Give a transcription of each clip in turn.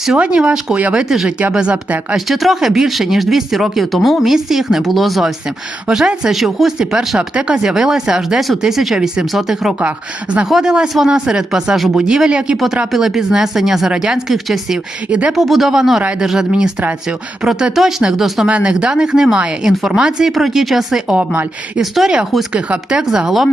Сьогодні важко уявити життя без аптек, а ще трохи більше ніж 200 років тому в місті їх не було зовсім. Вважається, що в хусті перша аптека з'явилася аж десь у 1800-х роках. Знаходилась вона серед пасажу будівель, які потрапили під знесення за радянських часів, і де побудовано райдержадміністрацію. Проте точних достоменних даних немає. Інформації про ті часи обмаль. Історія хуських аптек загалом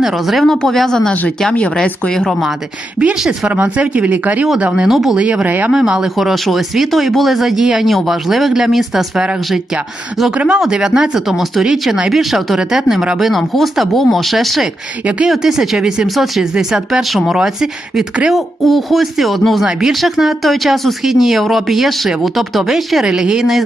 нерозривно пов'язана з життям єврейської громади. Більшість фармацевтів і лікарів у давнину були євреями, мали хорошу освіту і були задіяні у важливих для міста сферах життя. Зокрема, у 19 сторіччі найбільш авторитетним рабином хуста був Моше Шик, який у 1861 році відкрив у хусті одну з найбільших на той час у східній Європі єшиву, тобто вищий релігійний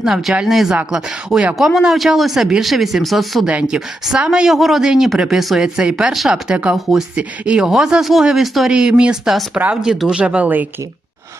навчальний заклад, у якому навчалося більше 800 студентів. Саме його родині приписується і перша аптека в хусті, і його заслуги в історії міста справді дуже великі.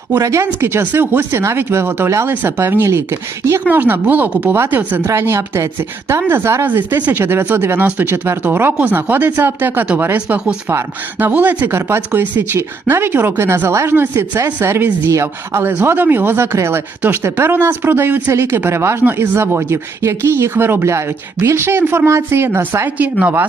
У радянські часи в густі навіть виготовлялися певні ліки. Їх можна було купувати у центральній аптеці, там, де зараз із 1994 року знаходиться аптека товариства Хусфарм на вулиці Карпатської Січі. Навіть у роки незалежності цей сервіс діяв, але згодом його закрили. Тож тепер у нас продаються ліки переважно із заводів, які їх виробляють. Більше інформації на сайті Нова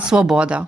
Свобода.